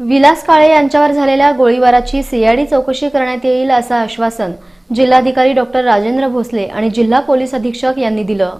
विलास काळे यांच्यावर झालेल्या गोळीबाराची सीआयडी चौकशी करण्यात येईल असं आश्वासन जिल्हाधिकारी डॉक्टर राजेंद्र भोसले आणि जिल्हा पोलीस अधीक्षक यांनी दिलं.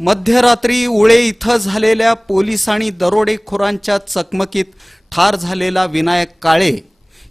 मध्यरात्री उळे इथं झालेल्या पोलीस आणि दरोडेखोरांच्या चकमकीत ठार झालेला विनायक काळे.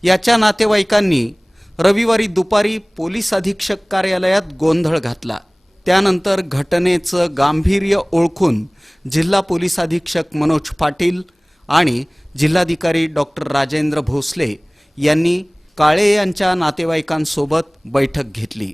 याच्या नातेवाईकांनी रविवारी दुपारी पोलीस अधीक्षक कार्यालयात गोंधळ घातला. त्यानंतर घटनेचं गांभीर्य ओळखून जिल्हा पोलीस अधीक्षक मनोज पाटील आणि जिल्हाधिकारी डॉक्टर राजेंद्र भोसले यांनी काळे यांच्या नातेवाईकांसोबत बैठक घेतली.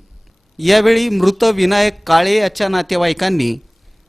यावेळी मृत विनायक काळे याच्या नातेवाईकांनी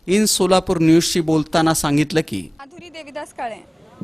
इन सोलापूर न्यूजशी बोलताना सांगितलं की माधुरी देवीदास काळे.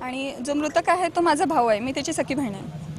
आणि जो मृतक आहे तो माझा भाऊ आहे. मी त्याची सखी बहीण आहे.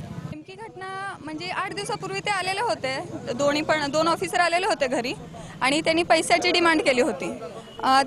नेमकी घटना म्हणजे आठ दिवसापूर्वी ते आलेले होते. दोन्ही पण दोन ऑफिसर आलेले होते घरी आणि त्यांनी पैशाची डिमांड केली होती.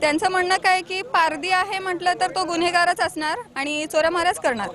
त्यांचं म्हणणं काय की पारदी आहे म्हटलं तर तो गुन्हेगारच असणार आणि चोरामारच करणार.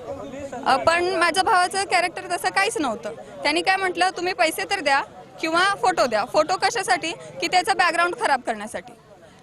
पण माझ्या भावाचं कॅरेक्टर तसं काहीच नव्हतं. त्यांनी काय म्हटलं तुम्ही पैसे तर द्या किंवा फोटो द्या. फोटो कशासाठी? की त्याचं बॅकग्राऊंड खराब करण्यासाठी.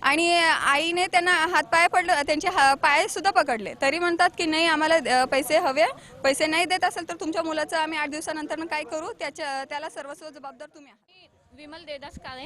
आणि आईने त्यांना हात पाय पडलं त्यांचे हा पायसुद्धा पकडले. तरी म्हणतात की नाही आम्हाला पैसे हवे. पैसे नाही देत असेल तर तुमच्या मुलाचं आम्ही आठ दिवसानंतर काय करू? त्याच्या त्याला सर्वस्व जबाबदार तुम्ही विमल देवदास काळे.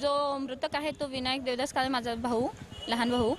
जो मृतक आहे तो विनायक देवदास काळे माझा भाऊ लहान भाऊ.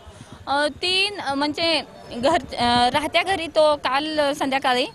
तीन म्हणजे घर राहत्या घरी तो काल संध्याकाळी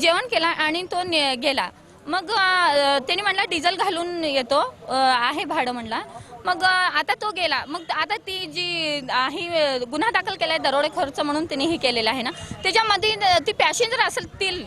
जेवण केला आणि तो ने- गेला. मग त्याने त्यांनी म्हणला डिझेल घालून येतो. आहे भाडं म्हणला. मग आता तो गेला. मग आता ती जी आहे गुन्हा दाखल केलाय खर्च म्हणून तिने हे केलेलं आहे ना त्याच्यामध्ये ती पॅसेंजर असतील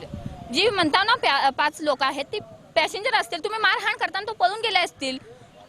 जी म्हणता ना प्या- पाच लोक आहेत ती पॅसेंजर असतील तुम्ही मारहाण करताना तो पळून गेले असतील.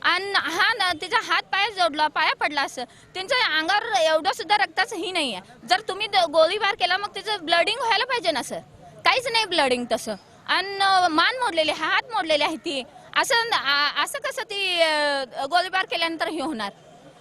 आणि हा ना त्याचा हात पाय जोडला पाया पडला असं त्यांच्या अंगावर एवढं सुद्धा रक्ताचं ही नाही आहे जर तुम्ही द- गोळीबार केला मग त्याचं ब्लडिंग व्हायला पाहिजे ना सर. काहीच नाही ब्लडिंग तसं. आणि मान मोडलेले हात मोडलेले आहे ती. असं असं कसं ती गोळीबार केल्यानंतर हे होणार?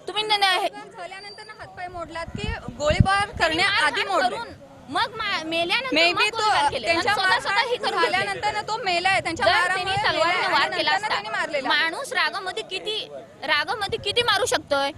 तुम्ही न- न- झाल्यानंतर हातपाय मोडलात की गोळीबार करण्याआधी मारहाण मोडले. करून मग मा- मेल्यानंतर मे मग बी तो गोळीबार केले. आणि त्यांच्या स्वतः स्वतः हे मारहाण करून घेतले. झाल्यानंतर ना तो मेलाय त्यांच्या जर त्यांनी मारामुळे तलवारीने मेलाय वार आणि केला नंतर ना त्यांनी मारलेला. असता आहे. माणूस रागामध्ये किती रागामध्ये किती मारू शकतोय?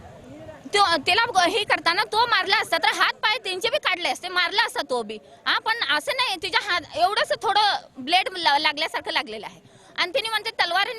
तो त्याला ग- हे करताना तो मारला असता तर हात पाय त्यांचे बी काढले असते मारला असता तो बी. हा पण असं नाही तिच्या हात एवढंच थोडं ब्लेड लागल्यासारखं लागलेलं आहे. आणि तिने म्हणते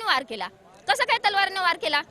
वार केला? कसं काय तलवारीने वार केला?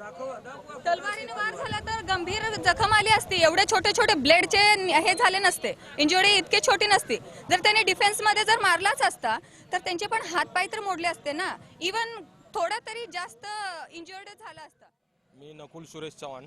तलवारीने वार झाला तर गंभीर जखम आली असती. एवढे छोटे छोटे ब्लेडचे हे झाले नसते. इंजुरी इतके छोटी नसती. जर त्याने डिफेन्समध्ये जर मारलाच असता तर त्यांचे पण हात पाय तर मोडले असते ना. इवन थोडा तरी जास्त इंजुर्ड झाला असता. मी नकुल सुरेश चव्हाण.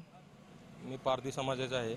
मी पारधी समाजाचा आहे.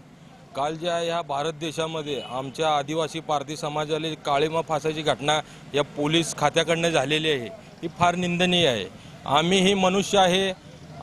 काल ज्या ह्या भारत देशामध्ये आमच्या आदिवासी पारधी समाजाला काळीमा फासाची घटना या पोलीस खात्याकडनं झालेली आहे ही फार निंदनीय आहे. आम्ही ही मनुष्य आहे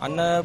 आणि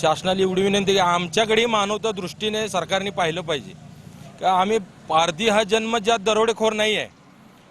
शासनाला एवढी विनंती की आमच्याकडे मानवता दृष्टीने सरकारने पाहिलं पाहिजे. का आम्ही पारधी हा जन्मजात दरोडेखोर नाही आहे.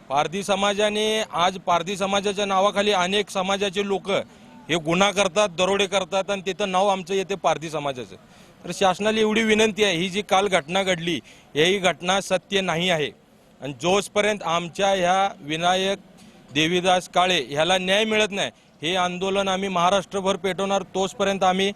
पारधी समाजाने आज पारधी समाजाच्या नावाखाली अनेक समाजाचे लोक हे गुन्हा करतात दरोडे करतात आणि तिथं नाव आमचं येते पारधी समाजाचं. तर शासनाला एवढी विनंती आहे ही जी काल घटना घडली ही घटना सत्य नाही आहे. आणि जोसपर्यंत आमच्या ह्या विनायक देवीदास काळे ह्याला न्याय मिळत नाही हे आंदोलन आम्ही महाराष्ट्रभर पेटवणार तोचपर्यंत आम्ही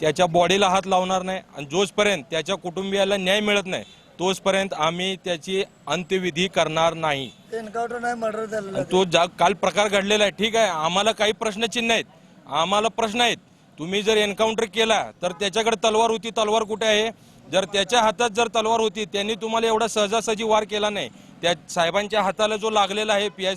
त्याच्या बॉडीला हात लावणार नाही आणि जोचपर्यंत त्याच्या कुटुंबियाला न्याय मिळत नाही तोचपर्यंत आम्ही त्याची अंत्यविधी करणार नाही. एन्काउंटर नाही मर्डर झालेलं आणि तो जा काल प्रकार घडलेला आहे ठीक आहे आम्हाला काही प्रश्नचिन्ह आहेत आम्हाला प्रश्न आहेत तुम्ही जर एन्काउंटर केला तर त्याच्याकडे तलवार होती तलवार कुठे आहे? जर त्याच्या हातात जर तलवार होती त्यांनी तुम्हाला एवढा सहजासहजी वार केला नाही. त्या साहेबांच्या हाताला जो लागलेला आहे पी आय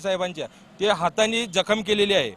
साहेबांच्या ते हाताने जखम केलेली आहे.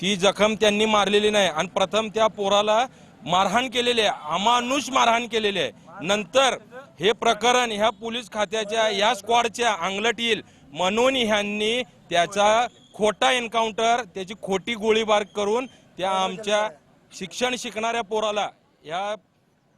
ती जखम त्यांनी मारलेली नाही. आणि प्रथम त्या पोराला मारहाण केलेली आहे. अमानुष मारहाण केलेली आहे. नंतर हे प्रकरण ह्या पोलीस खात्याच्या या स्क्वॉडच्या अंगलट येईल. म्हणून ह्यांनी त्याचा खोटा एन्काउंटर त्याची खोटी गोळीबार करून त्या आमच्या शिक्षण शिकणाऱ्या पोराला ह्या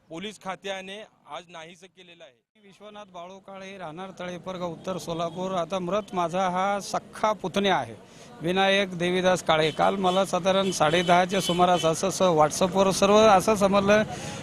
पोलीस खात्याने आज नाहीस केलेलं आहे. विश्वनाथ बाळू काळे राहणार तळेपरगा उत्तर सोलापूर. आता मृत माझा हा सख्खा पुतण्या आहे. विनायक देवीदास काळे. काल मला साधारण साडेदहाच्या सुमारास असं स व्हॉट्सअपवर सर्व असं समजलं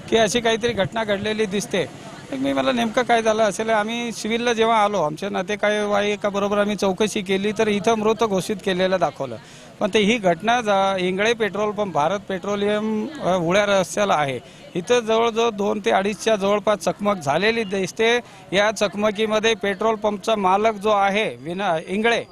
की अशी काहीतरी घटना घडलेली दिसते. मी मला नेमकं काय झालं असेल? आम्ही सिव्हिलला जेव्हा आलो आमच्या नातेवाईकाबरोबर आम्ही चौकशी केली तर इथं मृत घोषित केलेलं दाखवलं. पण ते ही घटना जा- Ingale petrol pump Bharat petroleum उड्या रस्त्याला आहे. इथं जवळजवळ दोन ते अडीचच्या जवळपास चकमक झालेली दिसते. या चकमकीमध्ये पेट्रोल पंपचा मालक जो आहे विना इंगळे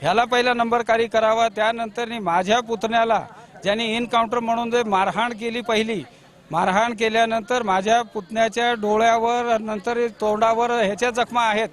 ह्याला पहिला नंबरकारी करावा. त्यानंतर माझ्या पुतण्याला ज्यांनी इनकाउंटर म्हणून जे मारहाण केली पहिली मारहाण केल्यानंतर माझ्या पुतण्याच्या डोळ्यावर नंतर तोंडावर ह्याच्या जखमा आहेत.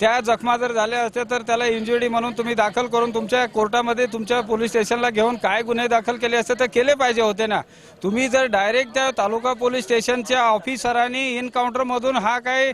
त्या जखमा जर झाल्या असत्या तर त्याला इंजुरी म्हणून तुम्ही दाखल करून तुमच्या कोर्टामध्ये तुमच्या पोलीस स्टेशनला घेऊन काय गुन्हे दाखल केले असते तर केले पाहिजे होते ना. तुम्ही जर डायरेक्ट त्या तालुका पोलीस स्टेशनच्या ऑफिसरांनी इनकाउंटरमधून हा काय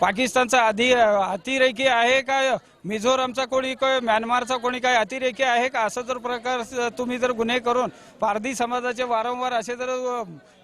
पाकिस्तानचा आधी अतिरेकी आहे का? मिझोरामचा कोणी काय म्यानमारचा कोणी काय अतिरेकी आहे का? असं जर प्रकार तुम्ही जर गुन्हे करून पारधी समाजाचे वारंवार असे जर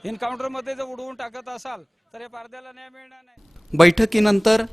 इन्काउंटरमध्ये जर उडवून टाकत असाल तर हे पारध्याला न्याय मिळणार नाही. बैठकीनंतर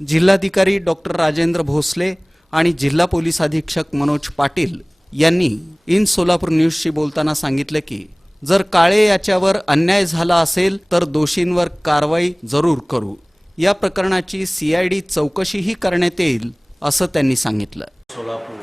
जिल्हाधिकारी डॉक्टर राजेंद्र भोसले आणि जिल्हा पोलीस अधीक्षक मनोज पाटील यांनी इन सोलापूर न्यूजशी बोलताना सांगितलं की जर काळे याच्यावर अन्याय झाला असेल तर दोषींवर कारवाई जरूर करू. या प्रकरणाची सी आय डी चौकशीही करण्यात येईल असं त्यांनी सांगितलं. सोलापूर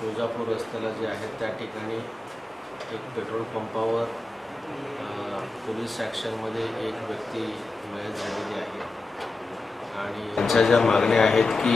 तुळजापूर रस्त्याला जे आहेत त्या ठिकाणी एक पेट्रोल पंपावर पोलीस ॲक्शनमध्ये एक व्यक्ती मयत झालेली आहे. आणि त्यांच्या ज्या मागण्या आहेत की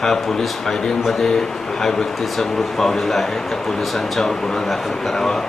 हा पोलीस फायरिंगमध्ये हा व्यक्तीचा मृत पावलेला आहे त्या पोलिसांच्यावर गुन्हा दाखल करावा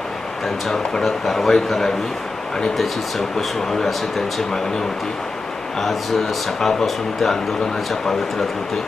त्यांच्यावर कडक कारवाई करावी आणि त्याची चौकशी व्हावी असे त्यांची मागणी होती. आज सकाळपासून ते आंदोलनाच्या पावित्र्यात होते.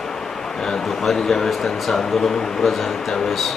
दुपारी ज्यावेळेस त्यांचं आंदोलन उग्र झालं त्यावेळेस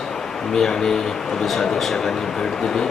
मी आणि पोलीस अधीक्षकांनी भेट दिली.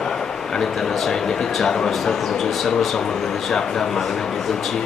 आणि त्यांना सांगितले की चार वाजता तुमचे सर्व संबंधितांची आपल्या मागण्याबद्दलची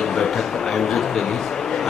एक बैठक आयोजित केली.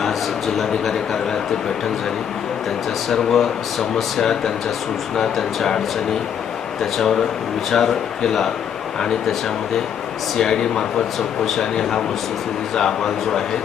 आज जिल्हाधिकारी कार्यालयात ती बैठक झाली. त्यांच्या सर्व समस्या त्यांच्या सूचना त्यांच्या अडचणी त्याच्यावर विचार केला आणि त्याच्यामध्ये सी आय डी मार्फत चौकशी आणि हा वस्तुस्थितीचा अहवाल जो आहे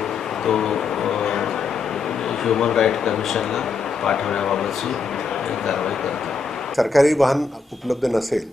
तो ह्युमन राईट कमिशनला पाठवण्याबाबतची कारवाई करतो सरकारी वाहन उपलब्ध नसेल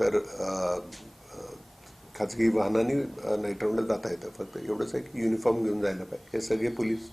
तर खाजगी वाहनाने नाईटराऊंडला जाता येतं. फक्त एवढंच आहे की युनिफॉर्म घेऊन जायला पाहिजे. हे सगळे पोलीस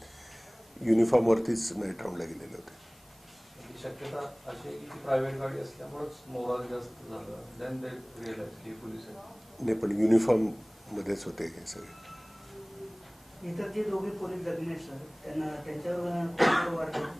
युनिफॉर्मवरतीच नाईटराऊंडला गेलेले होते. ही शक्यता अशी आहे की ती प्रायव्हेट गाडी असल्यामुळेच मोराल जास्त झालं. देन दे रिअलाइज की पोलीस आहे नाही पण युनिफॉर्ममध्येच होते हे सगळे. इतर जे दोघे पोलीस जखमी आहेत सर त्यांना त्यांच्यावर कोणतं वार केलं?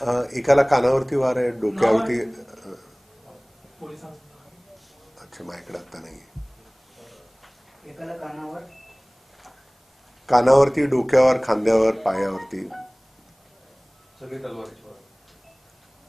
अ, एकाला कानावरती वार आहे डोक्यावरती अ, अच्छा माझ्याकडे आता नाही एकाला कानावर? कानावरती डोक्यावर खांद्यावर पायावरती. सगळी तलवारीची वार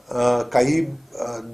अ, काही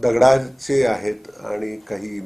दगडाचे आहेत आणि काही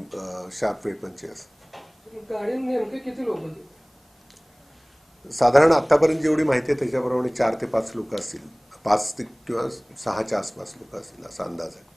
शार्प वेपनचे असतात गाडी नेमके किती लोक होती? साधारण आतापर्यंत जेवढी माहिती आहे त्याच्याप्रमाणे चार ते पाच लोक असतील. पाच ते किंवा सहाच्या आसपास लोक असतील असा अंदाज आहे.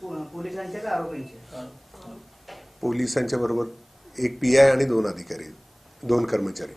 पो- पोलिसांचे का आरोपींचे पोलिसांच्या बरोबर एक पी आय आणि दोन अधिकारी दोन कर्मचारी.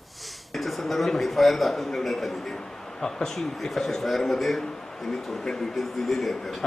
त्याच्या संदर्भात एफ आय आर दाखल करण्यात आलेली आहे. कशी एफ आय आरमध्ये त्यांनी थोडक्यात डिटेल्स दिलेले आहेत.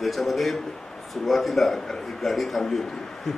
ज्याच्यामध्ये सुरुवातीला एक गाडी थांबली होती.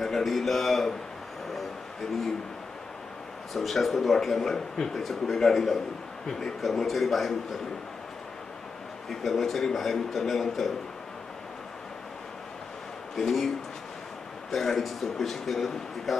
या गाडीला त्यांनी संशयास्पद वाटल्यामुळे त्याच्या पुढे गाडी लावली. आणि एक कर्मचारी बाहेर उतरले. एक कर्मचारी बाहेर उतरल्यानंतर त्यांनी त्या गाडीची चौकशी करत एका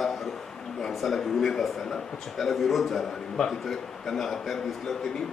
माणसाला घेऊन येत असताना त्याला विरोध झाला आणि मग तिथं त्यांना हत्यार दिसल्यावर त्यांनी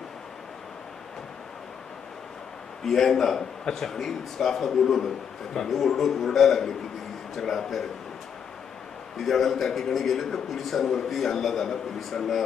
पी आय ना अच्छा. आणि स्टाफला बोलवलं. त्याच्याकडे ओरडून ओरडायला लागले की ते यांच्याकडे हत्यार आहेत. म्हणून. ते ज्या वेळेला त्या ठिकाणी गेले तर पोलिसांवरती हल्ला झाला. पोलिसांना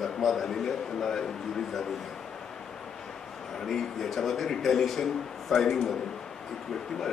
जखमा झालेल्या आहेत त्यांना इंजुरी झालेली आहे आणि याच्यामध्ये रिटॅलिएशन फायरिंगमध्ये एक व्यक्ती मर